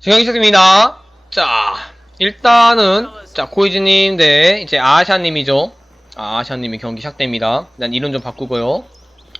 진행 시작됩니다. 자, 일단은, 자, 코이즈님 대 이제 아샤님이죠. 아, 아샤님이 경기 시작됩니다. 일단 이름 좀 바꾸고요.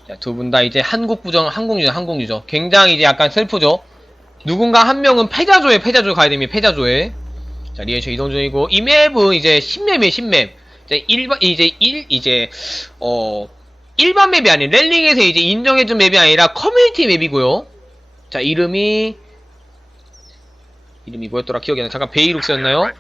자, 두분 다 이제 한국 부정, 한국유죠, 한국유죠. 굉장히 이제 약간 슬프죠. 누군가 한 명은 패자조에, 패자조 가야 됩니다, 패자조에. 자, 리에이션 이동 중이고, 이 맵은 이제 10맵이에요, 10맵. 이제 일반, 이제 1, 이제, 어, 일반 맵이 아닌, 랠링에서 이제 인정해준 맵이 아니라 커뮤니티 맵이고요. 자, 이름이, 이름이 뭐였더라 기억이 안 나. 잠깐 베이룩스였나요?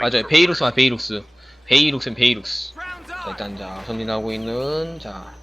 맞아요. 베이룩스, 베이룩스. 베이룩스는 베이룩스. 자, 일단 자, 전진하고 있는 자,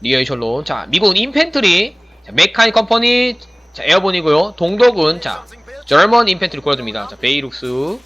리얼 셜론. 자, 미국은 인펜트리. 자, 메카닉 컴퍼니. 자, 에어본이고요. 동독은 자, 저먼 인펜트리 꾸려줍니다. 자, 베이룩스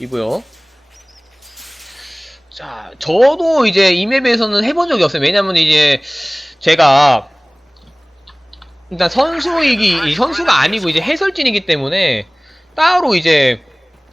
이고요. 자, 저도 이제 이 맵에서는 해본 적이 없어요. 왜냐면 이제 제가 일단 선수이기 이 선수가 아니고 이제 해설진이기 때문에 따로 이제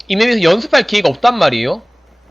이 맵에서 연습할 기회가 없단 말이에요.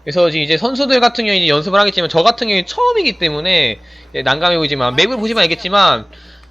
그래서 이제 선수들 같은 경우에 이제 연습을 하겠지만 저 같은 경우에 처음이기 때문에 난감해 보이지만 맵을 보시면 알겠지만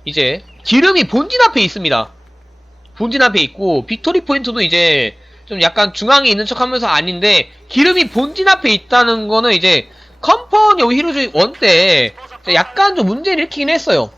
이제 기름이 본진 앞에 있습니다. 본진 앞에 있고 빅토리 포인트도 이제 좀 약간 중앙에 있는 척하면서 아닌데 기름이 본진 앞에 있다는 거는 이제 컴퍼니 히로즈 1때 약간 좀 문제를 일으키긴 했어요.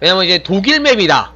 왜냐면 이제 독일 맵이다.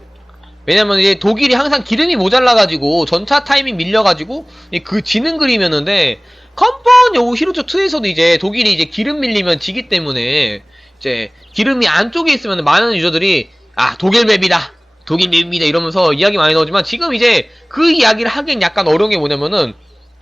왜냐면 이제 독일이 항상 기름이 모자라가지고 전차 타이밍 밀려가지고 이그 지는 그림이었는데 컴퍼니 오브 히로즈 2에서도 이제 독일이 이제 기름 밀리면 지기 때문에 이제 기름이 안쪽에 있으면 많은 유저들이 아 독일 맵이다. 독일 맵입니다. 이러면서 이야기 많이 나오지만 지금 이제 그 이야기를 하기엔 약간 어려운 게 뭐냐면은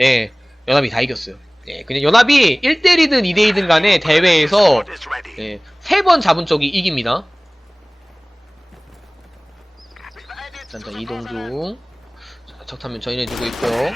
예 연합이 다 이겼어요. 예 그냥 연합이 1대1이든 2대2든 간에 대회에서 예, 세번 잡은 쪽이 이깁니다 일단 자, 이동 중 자, 적탄면 전인해주고 있고요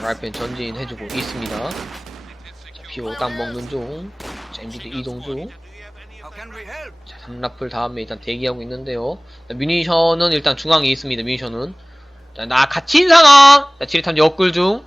라이펜 전진해주고 있습니다 자, 피오 땅 먹는 중 자, MG도 이동 중 자, 3라플 다음에 일단 대기하고 있는데요. 자, 뮤니션은 일단 중앙에 있습니다. 뮤니션은. 자, 나 갇힌 상황! 자, 지리탐지 업글 중.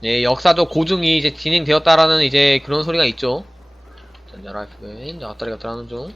네, 역사적 고증이 이제 진행되었다라는 이제 그런 소리가 있죠. 자, 이제 라이프맨. 자, 앞다리 갔다 하는 중.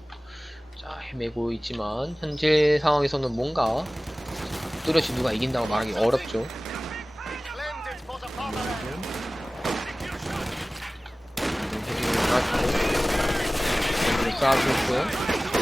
자, 헤매고 있지만, 현재 상황에서는 뭔가, 뚜렷이 누가 이긴다고 말하기 어렵죠.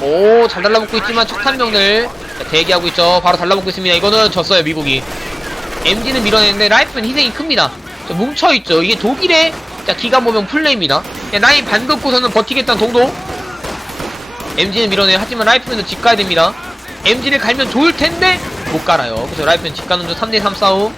오, 잘 달라붙고 있지만 척탄병들 자, 대기하고 있죠. 바로 달라붙고 있습니다. 이거는 졌어요, 미국이. MG는 밀어내는데 라이프는 희생이 큽니다. 자, 뭉쳐있죠. 이게 독일의 자, 기가 모명 플레이입니다. 야, 나이 반급고서는 버티겠다는 동도. MG는 밀어내요. 하지만 라이프는 집 가야 됩니다. MG를 갈면 좋을 텐데 못 갈아요. 그래서 라이프는 집 가는 중 3대3 싸움.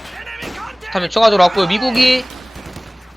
하면 추가적으로 왔고요. 미국이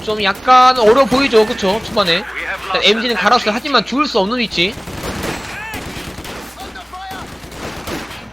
좀 약간 어려워 보이죠. 그쵸? 초반에. 일단 MG는 갈았어요. 하지만 죽을 수 없는 위치.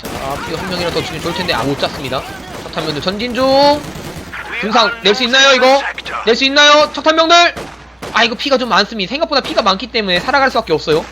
자, 피가 한 명이라도 더 죽이면 좋을 텐데, 아, 못 잡습니다. 척탄병들 전진 중. 중상 낼 수 있나요, 이거? 낼 수 있나요? 척탄병들! 아, 이거 피가 좀 많습니다. 생각보다 피가 많기 때문에 살아갈 수 밖에 없어요.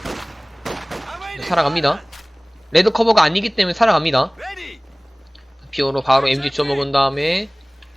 네, 살아갑니다. 레드 커버가 아니기 때문에 살아갑니다. 피오로 바로 MG 쥐어먹은 다음에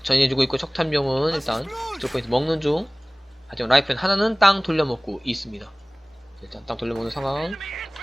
전해주고 있고 척탄병은 일단 득포인트 먹는 중. 하지만 라이프는 하나는 땅 돌려먹고 있습니다. 일단 땅 돌려먹는 상황.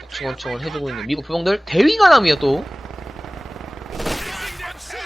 충원충원 해주고 있는 미국 표병들. 대위가 남이요 또.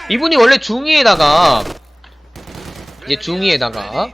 이분이 원래 중위에다가 이제 중위에다가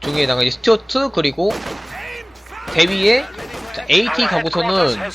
중위에다가 이제 스튜어트 그리고 대위에 자, AT 가고서는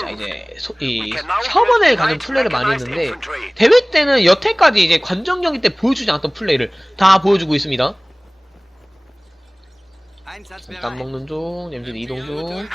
자 이제 소, 이 셔먼을 가는 플레이를 많이 했는데 대회 때는 여태까지 이제 관전 경기 때 보여주지 않았던 플레이를 다 보여주고 있습니다. 땀 먹는 중, 엠진 이동 중,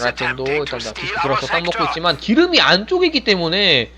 라텐도 일단 다 디스 들어서 땀 먹고 있지만 기름이 안쪽이기 때문에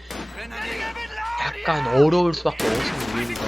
약간 어려울 수밖에 없습니다.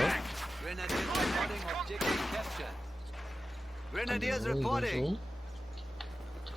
이동 중.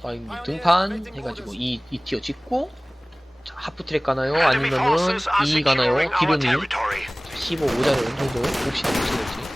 아, 이 등판 해가지고 이, 이 티어 짓고 자, 하프 트랙 가나요? 아니면은 2 가나요? 기름이 15 모자를 어느 정도 봅시다 봅시다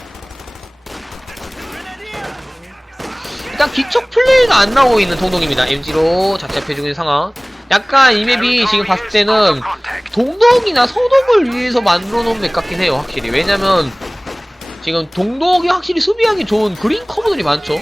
일단 기초 플레이가 안 나오고 있는 동동입니다 MG로. 자체해주고 있는 상황. 약간 이 맵이 지금 봤을 때는 동독이나 서독을 위해서 만들어 놓은 맵 같긴 해요 확실히. 왜냐면 지금 동독이 확실히 수비하기 좋은 그린 커버들이 많죠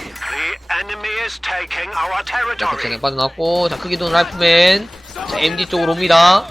자, 극장에 빠져나왔고, 자, 크기 돈 라이프맨. 자, MD 쪽으로 옵니다.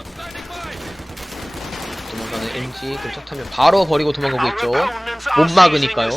도망가는 MG, 그착 타면 바로 버리고 도망가고 있죠. 못 막으니까요.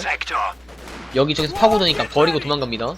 여기저기서 파고드니까 버리고 도망갑니다.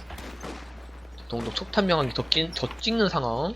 동독 속탄 명함이 더, 낀, 더 찍는 상황.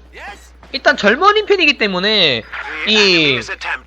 일단 젊은이 편이기 때문에 이,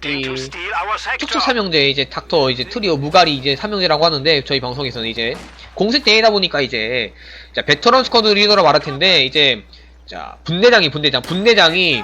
이 축소 삼형제 이제 닥터 이제 트리오 무가리 이제 삼형제라고 하는데 저희 방송에서는 이제 공식 대회다 보니까 이제 자 베터런 스쿼드 리더라 말할 텐데 이제 자 분대장이 분대장 분대장이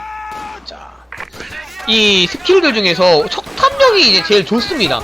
자이 스킬들 중에서 척탄명이 이제 제일 좋습니다.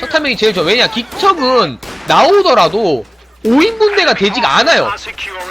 척탄명이 제일 좋아. 왜냐 기척은 나오더라도 5인 분대가 되지가 않아요.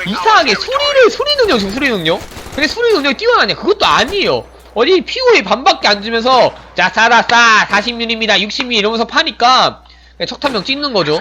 이상하게 수리를 수리 능력 수리 능력? 근데 수리 능력이 뛰어나냐? 그것도 아니에요. 어디 POE 반밖에 안 주면서 자 싸다 싸 40륜입니다 60륜 이러면서 파니까 그냥 척탄병 찍는 거죠.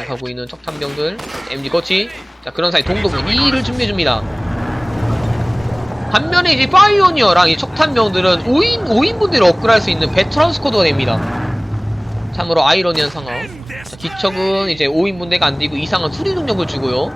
이동하고 있는 척탄병들 MG 거치 자 그런 사이 동독은 2위를 준비해 줍니다. 반면에 이제 파이오니어랑 이 척탄병들은 5인 5인 분대를 업그레이드할 수 있는 베테랑 스쿼드가 됩니다. 참으로 아이러니한 상황. 자, 기척은 이제 5인 분대가 안 되고 이상한 수리 능력을 주고요.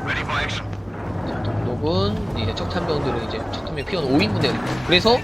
자, 동독은 이제 척탄병들은 이제 척탄병 피온 5인 분 대. 그래서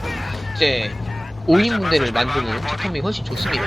이제 5인 분 대를 만드는 척탄병이 훨씬 좋습니다.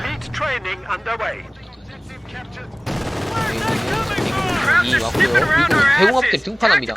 이 왔고요. 그리고 대공합대 등판합니다.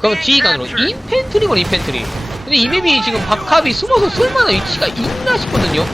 그럼 지휘관으로 인펜트리건 인펜트리. 근데 이 맵이 지금 박합이 숨어서 쓸만한 위치가 있나 싶거든요.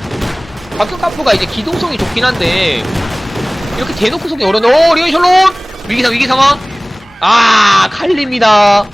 박격카프가 이제 기동성이 좋긴 한데 이렇게 대놓고 속이 어려운데 오 리얼셜론 위기상 위기 상황 아 칼립니다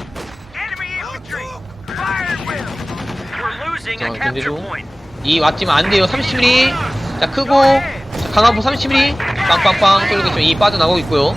자 견제 중이 왔지만 안 돼요. 30mm 자 크고 자, 강화포 30mm 빵빵빵 쏠리고 있지만 이 빠져나가고 있고요.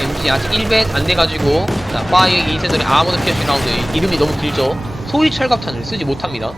MG 아직 1벳 안 돼가지고. 자 파이어 2세들의 아무도 피어싱 라운드 이름이 너무 길죠. 소위 철갑탄을 쓰지 못합니다.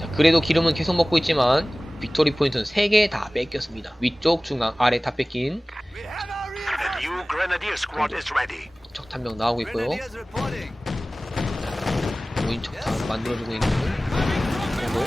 자, 그래도 기름은 계속 먹고 있지만 빅토리 포인트는 3개 다 뺏겼습니다. 위쪽, 중앙, 아래 다 뺏긴. 척탄병 나오고 있고요. 모인 척탄 만들어주고 있는 정도.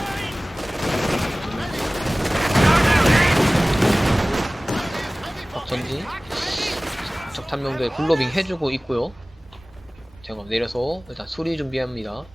박전지 척탄병들 블로빙 해주고 있고요. 제가 내려서 일단 수리 준비합니다.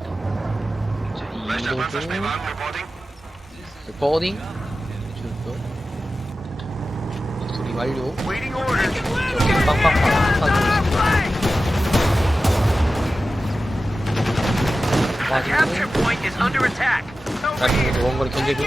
자, 이 이동 중 버딩 해주고요. 수리 완료. 이렇게 빵빵빵 빠지고 있습니다. 빠지고 라이프도 원거리 견제 중.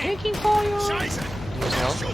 테이킹 파이어. 이어서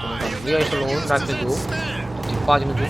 도망가는 리아이솔로운 라이프도 뒤로 빠지는 중.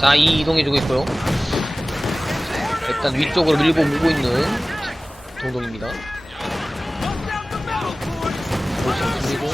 자, 이 이동해주고 있고요. 일단 위쪽으로 밀고 오고 있는 동동입니다. 그리고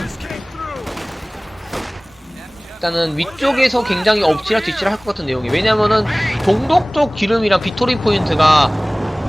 일단은 위쪽에서 굉장히 엎치락 뒤치락 할 것 같은 내용이 왜냐면은 동독 쪽 기름이랑 빅토리 포인트가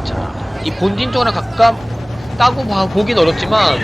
자, 이 본진 쪽이랑 가깝다고 봐- 보긴 어렵지만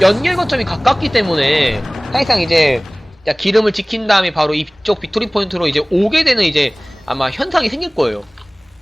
연결 거점이 가깝기 때문에 사실상 이제 자, 기름을 지킨 다음에 바로 이쪽 빅토리 포인트로 이제 오게 되는 이제 아마 현상이 생길 거예요.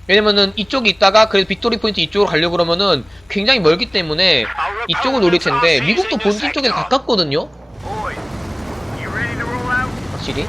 왜냐면은 이쪽에 있다가 그래도 빅토리 포인트 이쪽으로 가려고 그러면은 굉장히 멀기 때문에 이쪽을 노릴 텐데 미국도 본진 쪽에 가깝거든요. 확실히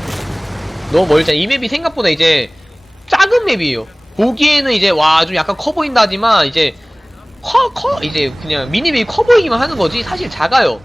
너무 멀잖아. 이 맵이 생각보다 이제 작은 맵이에요. 보기에는 이제 와 좀 약간 커 보인다 하지만 이제 커 커 이제 그냥 미니맵이 커 보이기만 하는 거지 사실 작아요.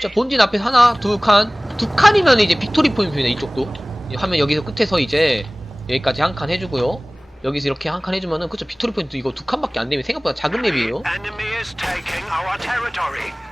자 본진 앞에 하나 두칸두 칸이면 이제 빅토리 포인트입니다 이쪽도 이 화면 여기서 끝에서 이제 여기까지 한 칸 해주고요. 여기서 이렇게 한 칸 해주면은 그쵸 빅토리 포인트 이거 두 칸밖에 안 되면 생각보다 작은 맵이에요.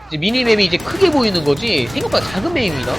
이제 미니맵이 이제 크게 보이는 거지 생각보다 작은 맵입니다.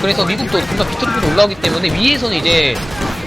그래서 미국도 금방 빅토리 포인트 올라오기 때문에 위에서는 이제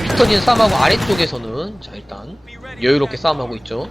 빅터지는 싸움하고 아래쪽에서는 자 일단 여유롭게 싸움하고 있죠.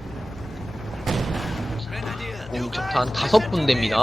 오인 척탄 다섯 분대입니다.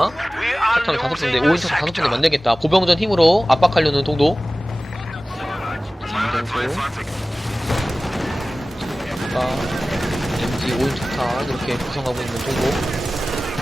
척탄 다섯 분대, 오인 척탄 다섯 분대 만들겠다. 보병전 힘으로 압박하려는 동도. 이정도. 아까 MG 오인 척탄 이렇게 구성하고 있는 동도.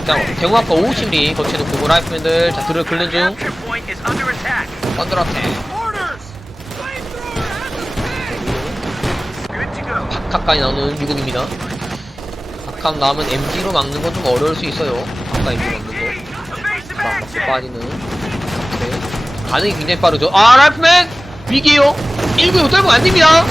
자, 대공학과 50리 거쳐놓고 라이프맨들 자 들을 긁는 중. 번들어태. 박학까지 나오는 미국입니다. 박학 나오면 MG로 막는 건 좀 어려울 수 있어요. 박학 MG 막는 거. 막 맞고 빠지는. 네. 반응이 굉장히 빠르죠. 아, 라이프맨! 위기에요! 196 떨고 안 됩니다!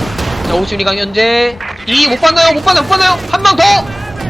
자, 50리강 현재. 이 못 봤나요? 못 봤나요? 못 봤나요? 한 방 더!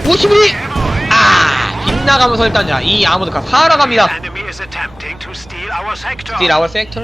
52! 아! 빗나가면서 일단 자, 이 아모드가 살아갑니다. 스틸 아워 섹터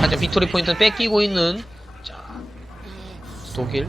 하지만 빅토리 포인트는 뺏기고 있는 자 독일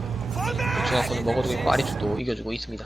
중앙권을 먹어두고 있고 아래쪽도 이겨주고 있습니다.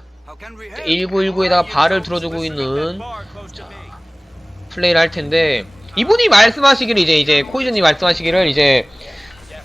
1919에다가 발을 들어주고 있는 자, 플레이를 할 텐데 이분이 말씀하시기를 이제 이제 코이즈님 말씀하시기를 이제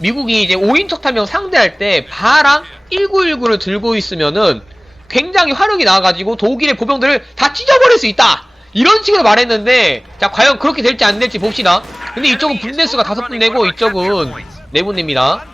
미국이 이제 5인 척타명 상대할 때 바랑 1919를 들고 있으면은 굉장히 화력이 나와가지고 독일의 보병들을 다 찢어버릴 수 있다. 이런 식으로 말했는데 자 과연 그렇게 될지 안 될지 봅시다. 근데 이쪽은 분대수가 다섯 분대고 이쪽은 네 분대입니다.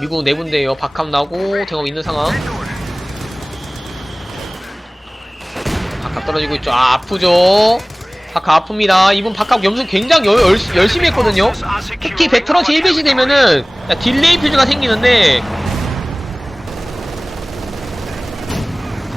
미국 네 분대예요. 박함 나고 대검 있는 상황. 박합 떨어지고 있죠. 아, 아프죠. 박합 아픕니다. 이분 박합 염수 굉장히 열, 열, 열심히 했거든요. 특히 베테랑 제일벳이 되면은 야, 딜레이 퓨즈가 생기는데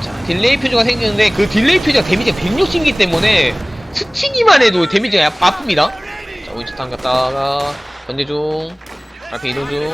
자, 딜레이 퓨즈가 생기는데 그 딜레이 퓨즈가 데미지가 160이기 때문에 스치기만 해도 데미지가 아- 아픕니다. 자, 오른쪽 당겼다가 견제 중. 앞에 이동 중.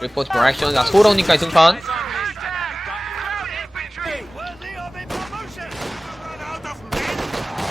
리포트 볼 액션. 자, 소라우니까지 등판.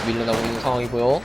밀려나고 있는 상황이고요.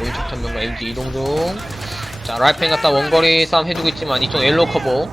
오른쪽 탐면과 MG 이동 중. 자, 라이펜 갖다 원거리 싸움 해주고 있지만 이쪽 엘로 커버.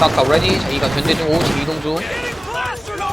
깎아 레디. 자, 이가 견제 중 오른쪽 이동 중. 라이펜들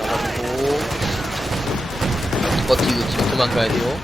와가지고 버티고 지금 도망가야 돼요.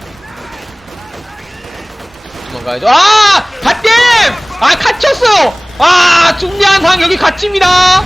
도망가야죠. 아! 갓댐! 아, 갇혔어요! 아, 중요한 상황 여기 갇힙니다!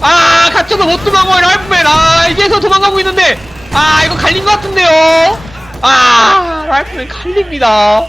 아, 갇혀서 못 도망가요, 라이프맨. 아, 이제서 도망가고 있는데. 아, 이거 갈린 것 같은데요? 아, 라이프맨 갈립니다.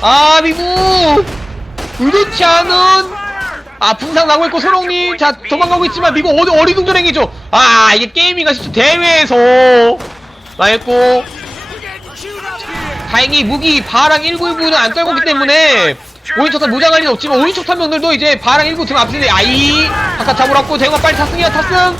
아, 미국! 의도치 않은 아 풍상 나고 있고 소롱님 자 도망가고 있지만 미국 어디 어리둥절행이죠 아 이게 게이밍가 진짜 대회에서 망했고 다행히 무기 바랑 1919는 안 떨궜기 때문에 5인 척탄 무장할 일 없지만 5인 척탄면들도 이제 바랑 19 등 앞서는데 아이 바깥 잡으라고 대화 빨리 탔승이야 탔승.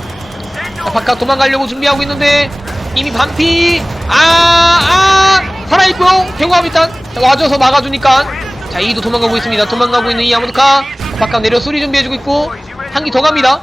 자, 바깥 도망가려고 준비하고 있는데 이미 반피. 아아 살아있고요 대구함 일단. 자, 와줘서 막아주니까. 자 이도 도망가고 있습니다. 도망가고 있는 이 아무드카. 바깥 내려 수리 준비해주고 있고 한 기 더 갑니다.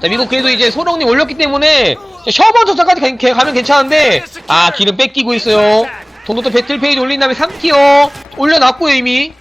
자 미국 그래도 이제 소롱님 올렸기 때문에 셔먼 조차까지 가- 가- 가면 괜찮은데 아 기름 뺏기고 있어요. 돈도또 배틀 페이지 올린 다음에 3티어 올려놨고요 이미.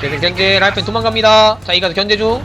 계속 견제 라이프는 도망갑니다. 자 이가 견제 중.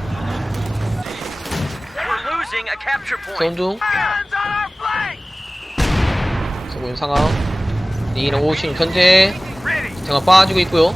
세운 중 있는 상황. 이랑 오신 견제. 장갑 빠지고 있고요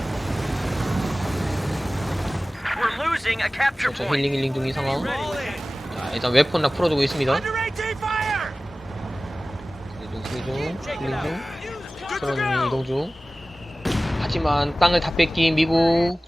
저 point. 힐링 힐링 중인 상황. 자 일단 웨폰 락 풀어주고 있습니다. 힐링 중 힐링 중. 서로님이 이동 중. 하지만 땅을 다 뺏긴 미국.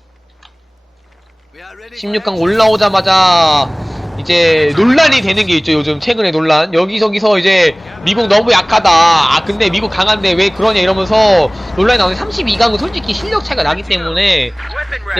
16강 올라오자마자 이제 논란이 되는 게 있죠 요즘 최근에 논란. 여기저기서 이제 미국 너무 약하다. 아 근데 미국 강한데 왜 그러냐 이러면서 논란이 나오는데 32강은 솔직히 실력 차이가 나기 때문에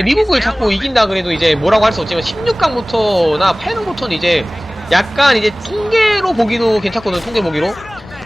미국을 자꾸 이긴다 그래도 이제 뭐라고 할 수 없지만 16강부터나 8강부터는 이제 약간 이제 통계로 보기도 괜찮거든요 통계 보기로.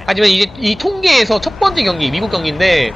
하지만 이제 이 통계에서 첫 번째 경기 미국 경기인데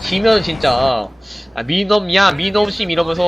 지면 진짜 아, 미넘야 미넘심 이러면서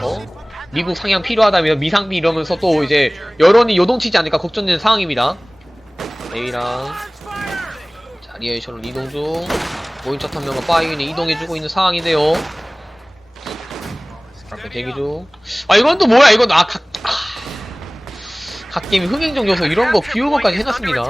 어? 미국 상향 필요하다며 미상비 이러면서 또 이제 여론이 요동치지 않을까 걱정되는 상황입니다 A랑 자 리에이션을 이동 중 모인척 한 명과 파이는 이동해주고 있는 상황인데요 앞에 대기 중. 아 이건 또 뭐야 이건 아각 아, 각 게임 흥행정 요소 이런 거 것까지 해놨습니다.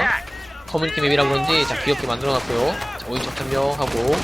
커뮤니티 맵이라 그런지 자 귀엽게 만들어놨고요. 자 오인척 참여하고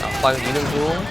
자 파이어 이동 중.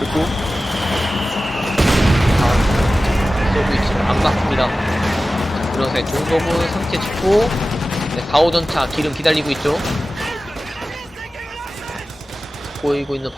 그리고 아, 있지만 안 맞습니다. 사이 종dob은 상체 짚고 네, 4호전차 기름 기다리고 있죠. 보이고 있는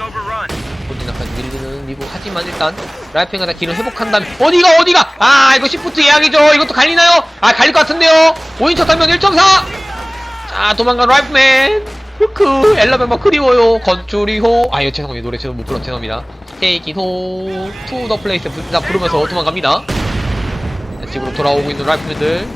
overrun. 본진까지 밀리는 미국. 하지만 일단 라이프가 다 길을 회복한 다음에 어디가 어디가? 아 이거 시프트 예약이죠. 이것도 갈리나요? 아 갈릴 것 같은데요? 5인차 타면 1.4자 도망간 라이프맨. 흑크 엘라벤마 그리워요. 건조리호. 아유 죄송합니다. 노래 제가 못 불러 죄송합니다 테이키호 투더 플레이스 부- 부르면서 도망갑니다. 자, 집으로 돌아오고 있는 라이프맨들.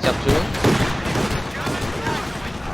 시작 중.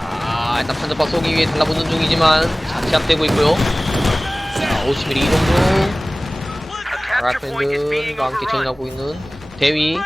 아, 일단 판자박 쏘기 위해 달라붙는 중이지만 자, 시작되고 있고요. 자, 50mm 이동 중 라이프맨들과 함께. 전진하고 있는 대위.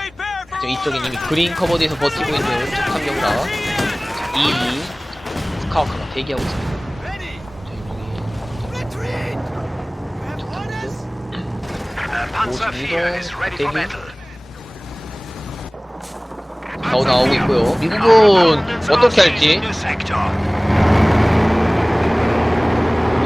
저 이쪽에 이미 그린 커버드에서 버티고 있는 적 함경이라. 자, 2 스카우카가 대기하고 있습니다 뭐 52도 대기 나오고 있고요. 미국은 어떻게 할지?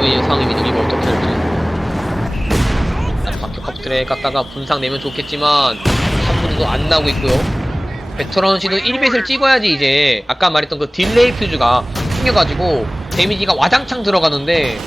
예상이 미국이 어떻게 할지? 박격컵트레 깎다가 분상 내면 좋겠지만 한 분도 안 나오고 있고요. 베테랑 씨는 1배를 찍어야지 이제 아까 말했던 그 딜레이 퓨즈가 생겨가지고 데미지가 와장창 들어가는데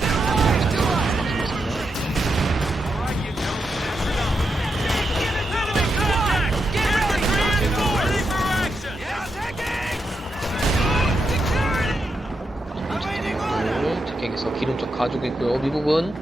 기름 쪽 가지고 있고요. 미국은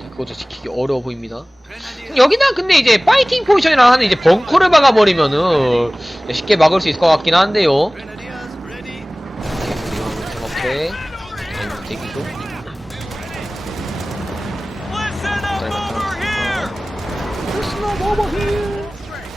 자, 그것도 지키기 어려워 보입니다. 여기다 근데 이제 파이팅 포지션이라 하는 이제 벙커를 박아버리면은 쉽게 막을 수 있을 것 같긴 한데요. 오케이. 대기 중.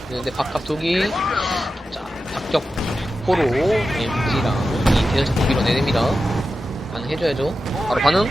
근데 바깥 독이 자 작적 포로 MG랑 이 대전차 밀어내냅니다. 반응해줘야죠. 바로 반응.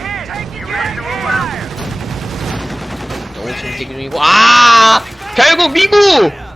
오심 대기 중이고 아 결국 미국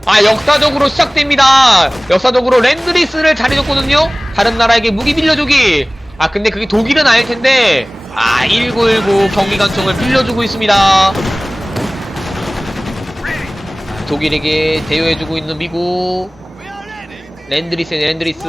아 역사적으로 시작됩니다. 역사적으로 랜드리스를 잘해줬거든요. 다른 나라에게 무기 빌려주기. 아 근데 그게 독일은 아닐 텐데 아 1919 경기관총을 빌려주고 있습니다. 독일에게 대여해주고 있는 미국 랜드리스 랜드리스.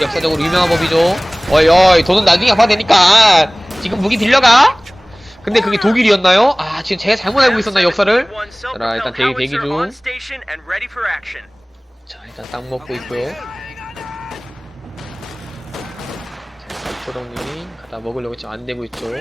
역사적으로 유명한 법이죠. 어이 어이 돈은 나중에 갚아야 되니까. 지금 무기 빌려가? 근데 그게 독일이었나요? 아 지금 제가 잘못 알고 있었나 역사를? 자 일단 대기 대기 howitzer on 중. station and ready for action. 자 일단 땅 먹고 있고요. 초롱님 갖다 먹으려고 지금 안 되고 있죠.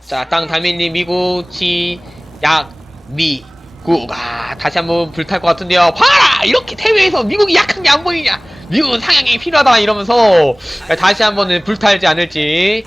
자땅 다민님 미국 치약 미 국 아 다시 한번 불탈 것 같은데요. 봐라! 이렇게 대회에서 미국이 약한 게 안 보이냐? 미국은 상향이 필요하다 이러면서 다시 한번은 불탈지 않을지.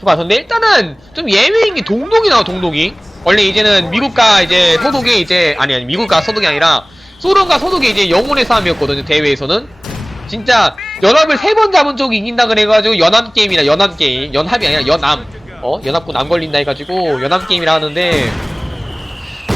해봐 근데 일단은 좀 예외인 게 동독이 나와 동독이. 원래 이제는 미국과 이제 서독이 이제 아니 아니 미국과 서독이 아니라 소련과 서독이 이제 영혼의 싸움이었거든요 대회에서는. 진짜 연합을 세 번 잡은 쪽이 이긴다 그래가지고 연합 게임이라 연합 게임 연합이 아니라 연암 어? 연합군 안 걸린다 해가지고 연합 게임이라 하는데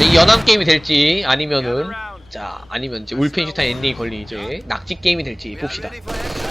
이 연합 게임이 될지 아니면은 자 아니면 이제 울펜슈타인 엔딩이 걸린 이제 낙지 게임이 될지 봅시다.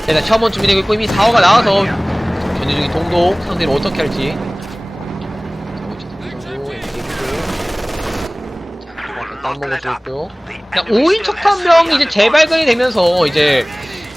일단 처음 준비되고 있고 이미 4호가 나와서 견제 중인 동독 상대를 어떻게 할지. 있고요. 자 5인 척탄병이 이제 재발견이 되면서 이제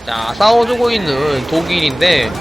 자 싸워주고 있는 독일인데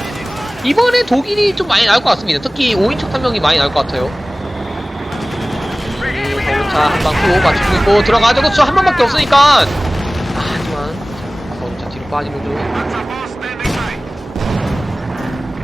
이번에 독일이 좀 많이 나올 것 같습니다. 특히 5인 척탄병이 많이 나올 것 같아요 자, 한방 후 맞추고 있고 들어가죠. 그쵸. 한 방밖에 없으니까. 아, 하지만 사오동차 뒤로 빠지는 중.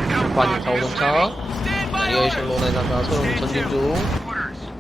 뒤로 빠진 사오동차. 자, 리얼셜로나에다가 소형 전진 중.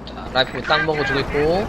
자, 라이프맨 땅 먹어주고 있고.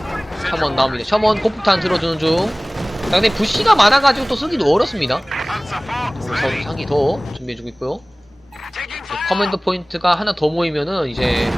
셔먼 나옵니다. 셔먼 고폭탄 들어주는 중. 자, 근데 부시가 많아가지고 또 쓰기도 어렵습니다. 사오동차 한기 더 준비해주고 있고요. 이제 커맨드 포인트가 하나 더 모이면은 이제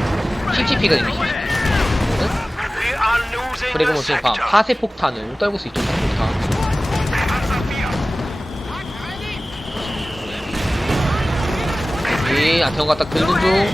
PTP가 됩니다. 그리고 지금 봐. 파세 폭탄을 떨굴 수 있죠 폭탄. 이 안태원 갖다 긁는 중.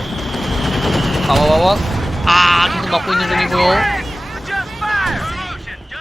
봐봐봐봐 아 계속 맞고 있는 중이고요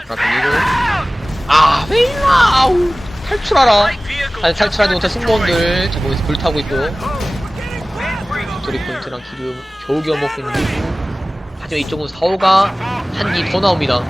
자 돌리고. 아 왜이나 아우 탈출하라. 아니 탈출하지 못한 승무원들 자 보면서 불타고 있고요 도리 포인트랑 기류 겨우 겨우 먹고 있는 하지만 이쪽은 사오가 한기더 나옵니다.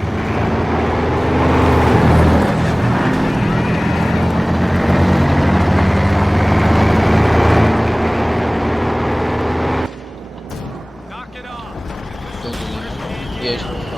여기 예, 소랑님.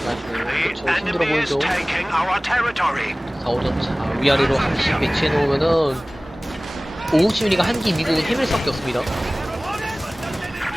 The 그쵸, 힘들어 enemy is 보이죠? taking our territory. 사오 4호전차 위아래로 한기씩 배치해 놓으면은 550mm가 한기 미국은 헤맬 수밖에 없습니다.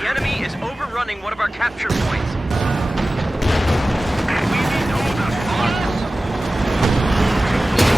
The enemy is overrunning one of our capture points.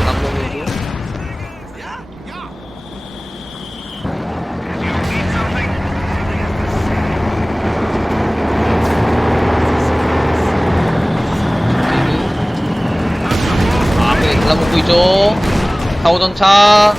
깜짝이고 아, 앞에 달라붙고 있죠. 4호전차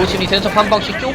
52 센터 한 방씩 쭉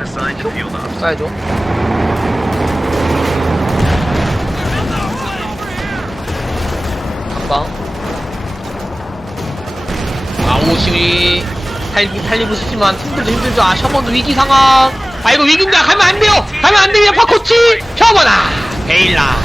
쏴야죠. 한 방. 아, 52. 탈, 탈리브 쓰지만 힘들죠, 힘들죠. 아, 셔먼도 위기 상황. 아, 이거 위기인데 가면 안 돼요! 가면 안 돼요, 파코치! 셔먼아! 베일라.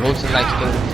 론슨 라이트 때문에.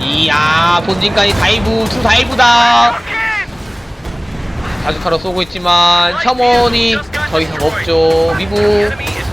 이야, 본진까지 다이브, 투 다이브다! 자주카로 쏘고 있지만 셔먼이 더 이상 없죠. 미국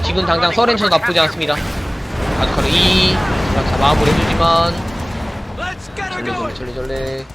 지금 당장 서렌처 나쁘지 않습니다. 자주카로 2자 마무리 해주지만. 절레절레 절레절레.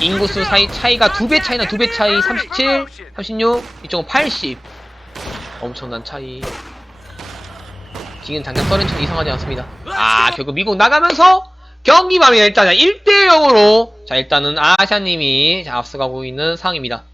인구수 사이 차이가 두 배 차이나 두 배 차이 37 36 이쪽은 80 엄청난 차이. 지금 당장 서렌처 이상하지 않습니다. 아 결국 미국 나가면서 경기 마무리 일단 1대 0으로. 자 일단은 아샤님이 자 앞서가고 있는 상황입니다